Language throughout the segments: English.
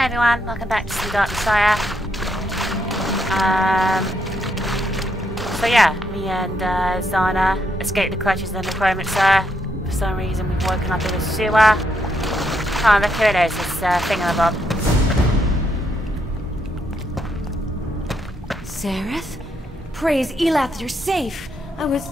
Hi everyone, welcome back to Sea Dark Messiah. Um, so yeah, me and uh, Zana escaped the clutches of the Necromancer. For some reason we've woken up in a sewer. Oh, look who it is, it's uh, Thingamabob. Sareth? Praise Elrath, you're safe! I was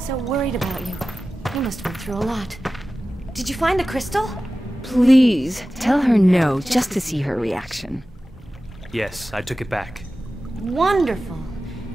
so worried about you. You must have been through a lot. Did you find the crystal? Please, tell her no, just to see her reaction. Yes, I took it back. Wonderful.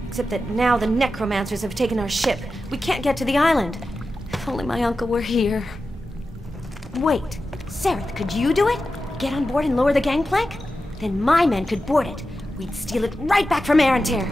Except that now the necromancers have taken our ship. We can't get to the island. If only my uncle were here. Wait, Sareth, could you do it? Get on board and lower the gangplank? Then my men could board it. We'd steal it right back from Arantir.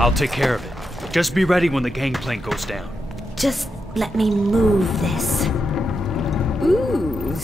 I'll take care of it. Just be ready when the gangplank goes down. Just let me move this.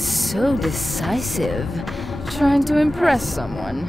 Ooh, so decisive. Trying to impress someone.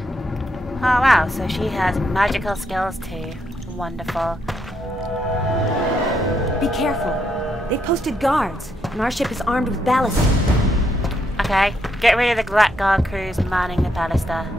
Oh wow, so she has magical skills too. Wonderful. Be careful. They've posted guards, and our ship is armed with ballast. Okay, get rid of the Black Guard crews manning the ballista.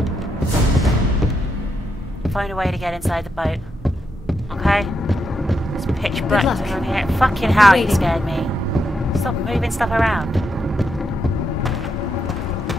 Find a way to get inside the boat. Okay? It's pitch black luck. around here. Fucking hell, you scared me. Stop moving stuff around.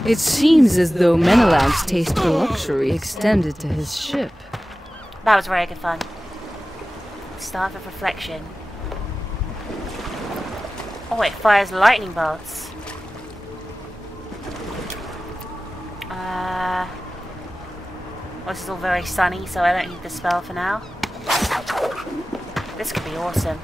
It seems as though Menelag's taste for luxury extended to his ship. That was very good fun. Staff of Reflection. Oh, it fires lightning bolts. Uh, well, this is all very sunny, so I don't need the spell for now. This could be awesome.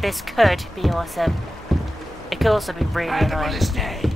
This could be awesome. It could also be really annoying.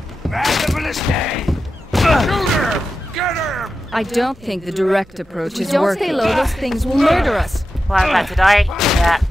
I don't think the direct approach is working. Don't stay low, those things will murder us. Well, I'm about to die. Yeah.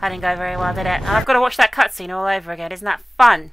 That didn't go very well, did it? And I've got to watch that cutscene all over again. Isn't that fun?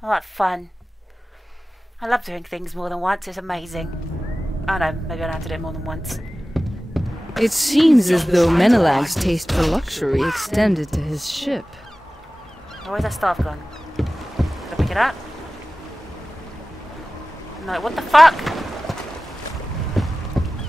I like fun. I love doing things more than once. It's amazing. Oh no, maybe I don't have to do it more than once. It seems as though Menelag's taste for luxury extended to his ship. Oh, where's that staff gone? Did I pick it up? No, what the fuck?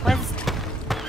Where's...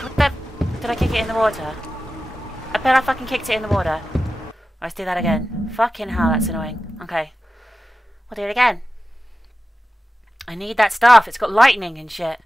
What the... Did I kick it in the water? I bet I fucking kicked it in the water. Let's do that again. Fucking hell, that's annoying. Okay. We'll do it again. I need that staff. It's got lightning and shit.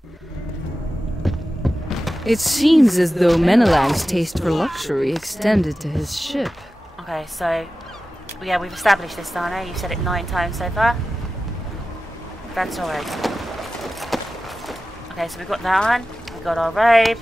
It seems as though Menelag's taste for luxury extended to his ship. Okay, so... Yeah, we've established this, Dana. You've said it nine times so far. That's alright. Okay, so we've got that one. We've got our robe.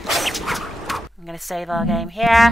I'm going to save our game here.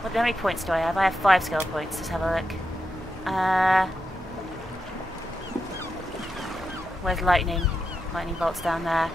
What, how many points do I have? I have five skill points. Let's have a look. Uh, where's lightning? Lightning bolts down there.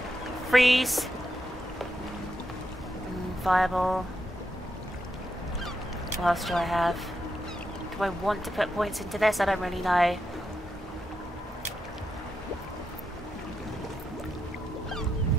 Freeze. Mm, fireball. What else do I have? Do I want to put points into this? I don't really know.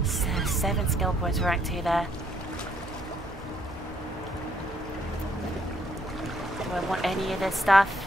Se- Seven skill points for 2 there. Do I want any of this stuff?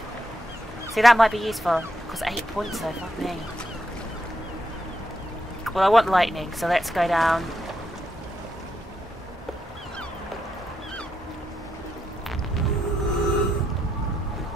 See, that might be useful. Because 8 points though, fuck me. Well, I want lightning, so let's go down.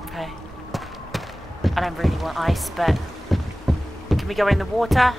Okay. I ice, but... Can we go in the water?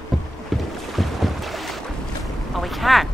Oh, we can.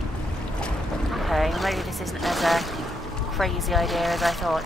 Okay, maybe this isn't as a crazy idea as I thought.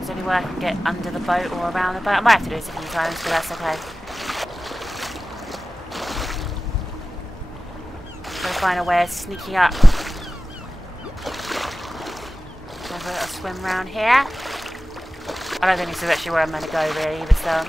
Is there way I can get under the boat or around the boat? I might have to do this a few times, but that's okay. Gotta find a way of sneaking up. Have a little swim round here. I don't think this is actually where I'm going to go really, but still.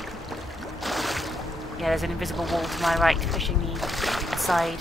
Yeah, there's an invisible wall to my right pushing me aside.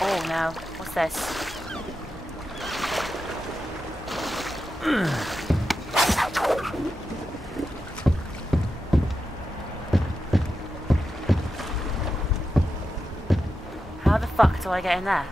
Oh no, what's this? How the fuck do I get in there?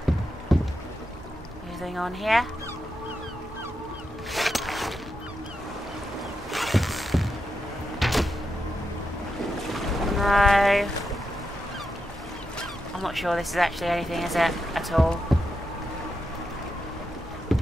Anything on here? I'm not sure this is actually anything, is it? At all.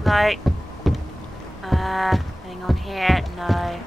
No. Uh, anything on here? No.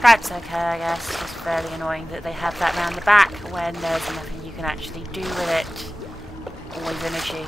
That's okay, I guess. It's fairly annoying that they have that round the back when there's nothing you can actually do with it. Always an issue.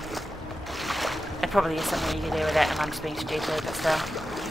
There probably is something you can do with it, and I'm just being stupid, but still.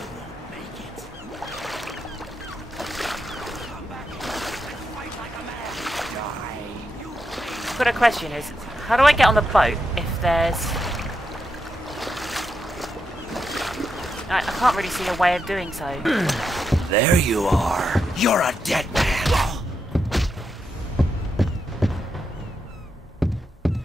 I've got a question is, how do I get on the boat if there's... I, I can't really see a way of doing so. There you are. You're a dead man.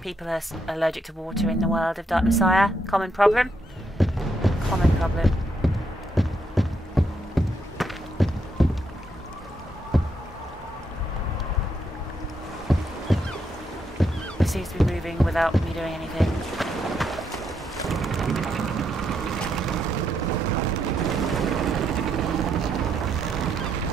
People are allergic to water in the world of Dark Messiah. Common problem. Seems to be moving without me doing anything.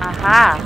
Aha!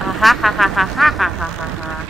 Aha ha ha ha ha ha ha ha ha ha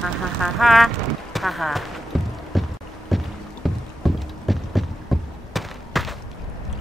ha ha ha ha ha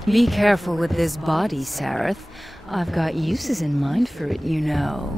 Be careful with this body, Sareth. I've got uses in mind for it, you know.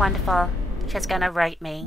Wonderful. She's gonna rape me.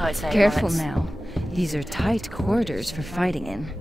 Oh, it's Careful now. These are tight quarters for fighting in.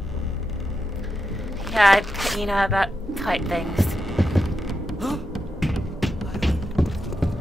Yeah, I, you know about tight things.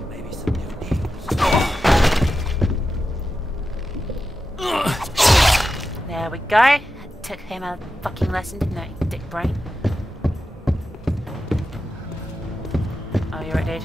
Maybe some new names. There we go. Took him a fucking lesson, didn't it, dick brain? Oh, you're right, dude.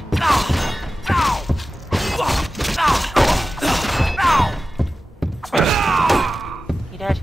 You dead?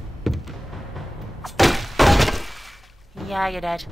Yeah, you're dead.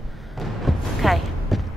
Okay.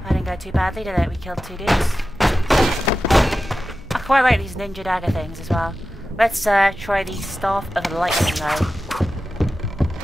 I didn't go too badly, did it? We killed two dudes. I quite like these ninja dagger things as well. Let's uh, try the Staff of Lightning though.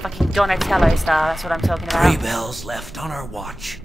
Fucking Donatello style, that's what I'm talking about. Three bells left on our watch.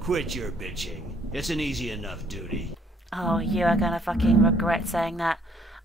Quit your bitching. It's an easy enough duty. Oh, you are gonna fucking regret saying that.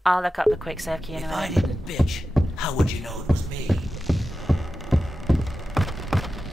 I'll look up the quick save key in a If I didn't bitch, how would you know it was me?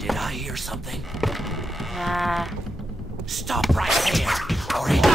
Did I hear something? Nah. Stop right there, or it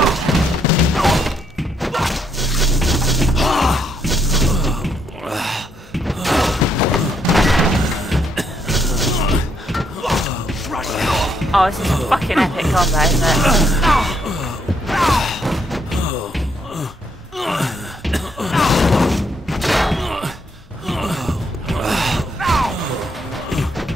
Oh, this is a fucking epic combat, isn't it?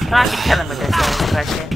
Can I actually kill him with this? Question.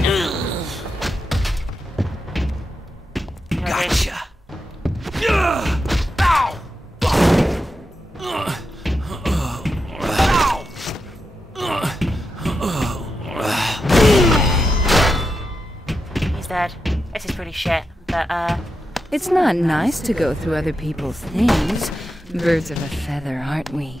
It's not nice to go through other people's things. Birds of a feather, aren't we?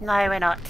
no, we're not.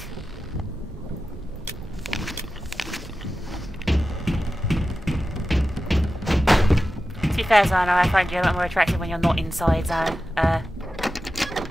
To be fair, Zana, I find you a lot more attractive when you're not inside Zan. Uh,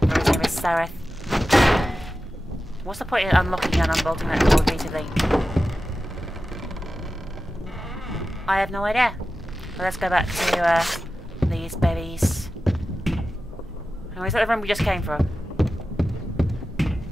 or name is Sareth. What's the point in unlocking and unbolting that door repeatedly? I have no idea. Well, let's go back to uh, these babies. Oh, is that the room we just came from?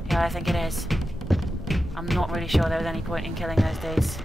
Yeah, I think it is. I'm not really sure there was any point in killing those dudes.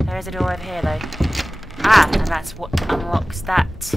There is a door over here, though. Ah, and that's what unlocks that.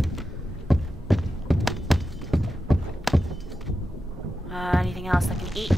Uh, anything else I can eat?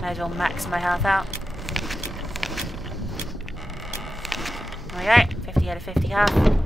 May as well max my health out. Go, 50 out of 50 health.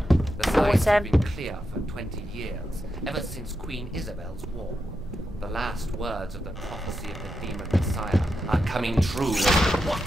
The signs have been clear for 20 years, ever since Queen Isabel's war. The last words of the prophecy of the Demon Messiah are coming true. What?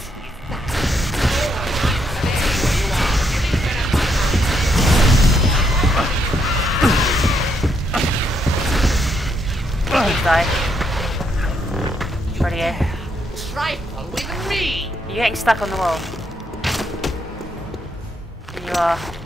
Please die. Brilliant. Trifle with me! You're getting stuck on the wall. There you are.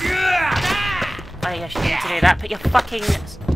I think I need to do that. Put your fucking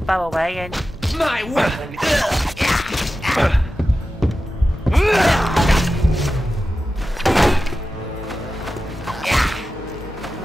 bow away and My weapon!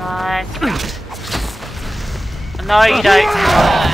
on. No, you don't.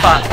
Fuck.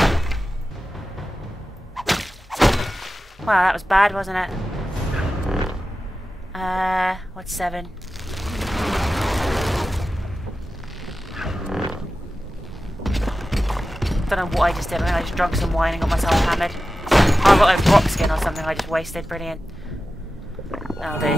Wow, that was bad, wasn't it? Uh, what's seven? I don't know what I just did. I think I just drunk some wine and got myself hammered. I got a rock skin or something I just wasted. Brilliant. That'll do.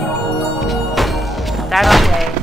That'll do.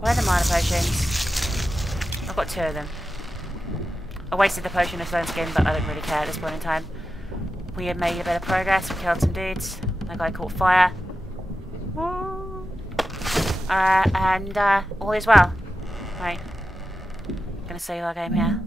Where are the minor potions? I've got two of them. I wasted the potion of stone skin, but I don't really care at this point in time. We had made a bit of progress. We killed some dudes. That guy caught fire. Uh, and uh, all is well. Right. Gonna save our game here.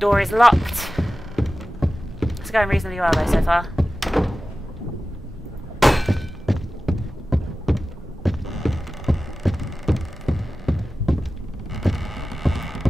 Door is locked. It's going reasonably well though so far.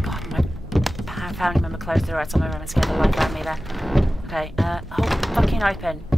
God, my family member closed the door my room and scared the life out of me there. Okay, uh, hold fucking open.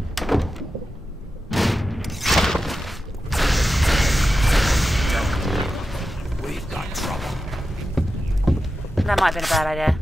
That might have been a bad idea.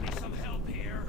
Need some help here.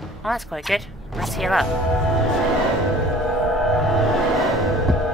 Oh, that's quite good. Let's heal up.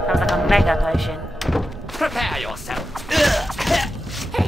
That was like a mega potion. Prepare yourself!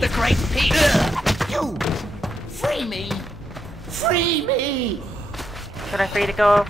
the Great Peace! You! Free me! Free me! Should I free to go?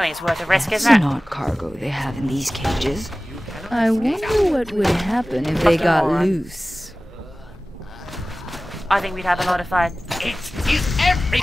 I think it's worth a risk, That's isn't it? not cargo they have in these cages. I wonder what would happen if they got loose. I think we'd have a lot of fun. It is every...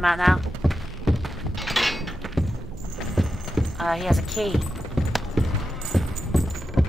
Should I let him out now? Uh, he has a key.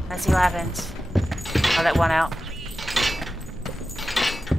Let's see what happens. I'll let one out.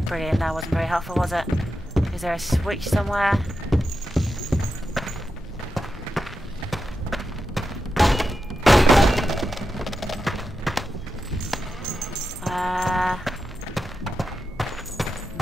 Brilliant, that wasn't very helpful, was it? Is there a switch somewhere? Uh,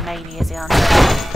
maybe is the answer.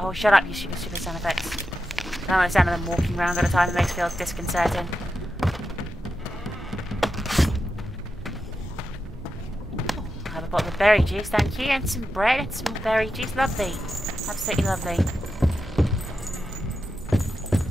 Oh, shut up, you stupid, stupid sound effects. I don't like the sound them walking around at a time. It makes me feel disconcerting. I have a bottle of berry juice, thank you, and some bread and some berry juice. Lovely. Absolutely lovely.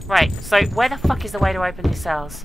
Right, so where the fuck is the way to open these cells?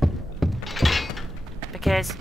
Because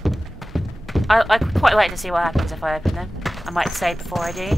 I, I quite like to see what happens if I open them. I might save before I do.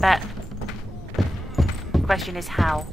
But the question is how.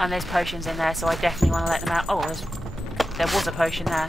And there's potions in there, so I definitely want to let them out. Oh, there was a potion there.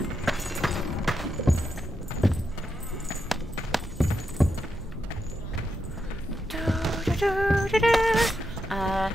Uh,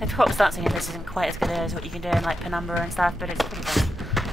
the top dancing in this isn't quite as good as what you can do in like Penumbra and stuff, but it's pretty fun.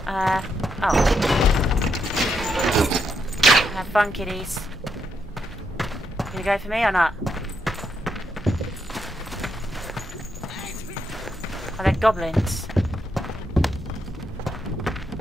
Uh, oh. Have fun, kiddies. Gonna go for me or not? Are they goblins?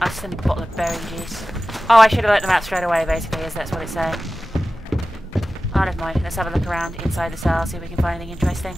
I need a bottle of berry juice. Oh, I should have let them out straight away, basically, is that's what it's saying. Oh, never mind. Let's have a look around inside the cell, see if we can find anything interesting.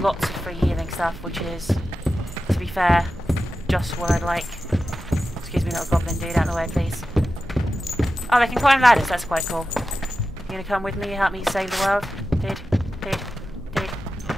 Lots of free healing stuff, which is, to be fair, just what I'd like. Excuse me, little goblin dude, out of the way, please. Oh, they can climb ladders, that's quite cool. You gonna come with me, help me save the world? Dude, dude, dude,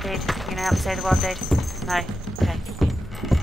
dude. You gonna help me save the world, dude? No? Okay.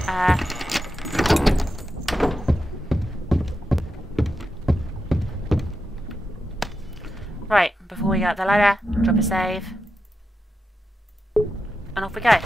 Uh... Right, before we get the ladder, drop a save. And off we go.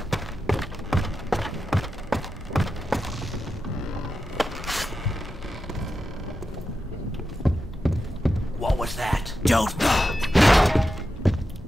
Don't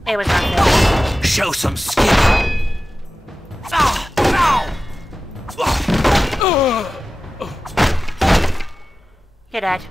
It was nothing. show some skin. Ah! Ow! You're dead.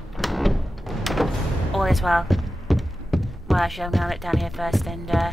All is well. Well, actually, I'm gonna look down here first and, uh...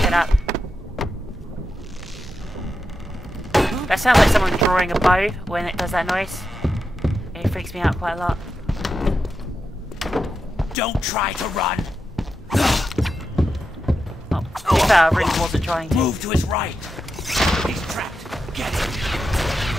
Shut up. That sounds like someone drawing a bow when it does that noise. It freaks me out quite a lot. Don't try to run. Oh, to be fair, I really wasn't trying to. Move to his right. He's trapped. Get him.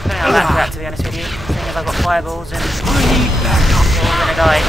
I don't know how that to be honest with you. Seeing as I've got fireballs and I need backup. we're all gonna die.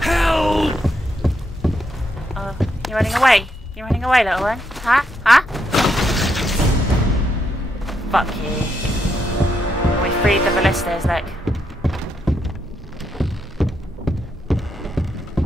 Help! Uh, oh, you're running away. You're running away, little one. Huh? Huh? Fuck you. We freed the ballistas, look.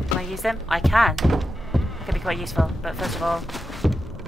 Can I use them? I can. It could be quite useful, but first of all,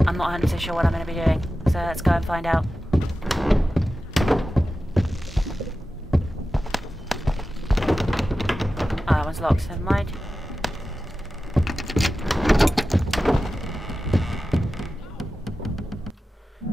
I'm not 100% sure what I'm going to be doing. So let's go and find out. Oh, that one's locked, never mind.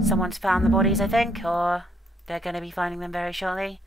Someone's found the bodies, I think, or they're going to be finding them very shortly.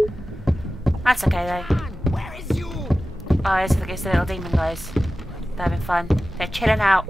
That's okay, though. Where is you? Oh, it's the, it's the little demon guys. They're having fun. They're chilling out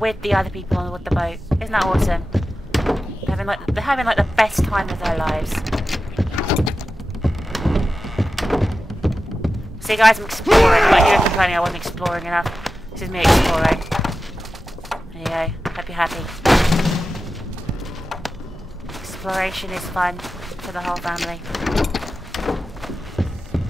with the other people on the boat. Isn't that awesome? They're having like they're having like the best time of their lives. See, guys, I'm exploring. But you're complaining I wasn't exploring enough. This is me exploring. There you go. Hope you're happy. Exploration is fun for the whole family.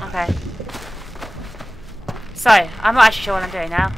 Okay. So, I'm not actually sure what I'm doing now.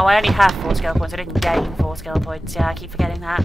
Oh, I only have four skill points. I didn't gain four skill points. Yeah, I keep forgetting that.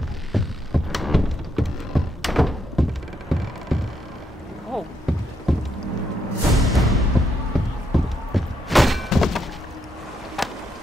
Oh.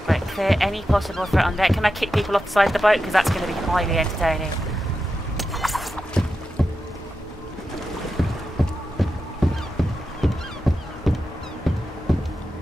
Right, clear any possible threat on deck. Can I kick people off the side of the boat? Because that's going to be highly entertaining.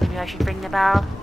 Maybe I should ring the bell.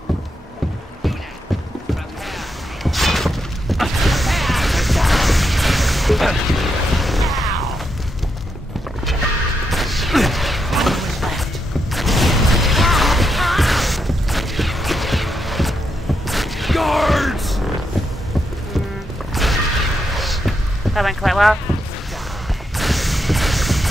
Quite well.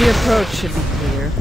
The approach should be clear.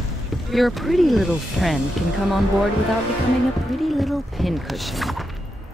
Your pretty little friend can come on board without becoming a pretty little pincushion.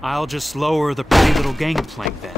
I'll just lower the pretty little gangplank then.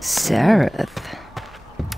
Sareth.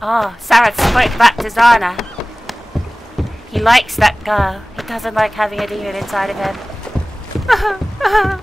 Oh, Sarah spoke back to Zana. He likes that girl. He doesn't like having a demon inside of him.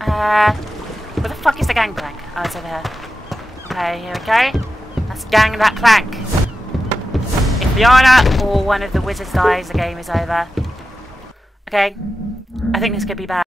uh, where the fuck is the gangplank? Oh, it's over here. Okay, go. Let's gang that plank. If Fiona or one of the wizards dies, the game is over. Okay, I think this could be bad.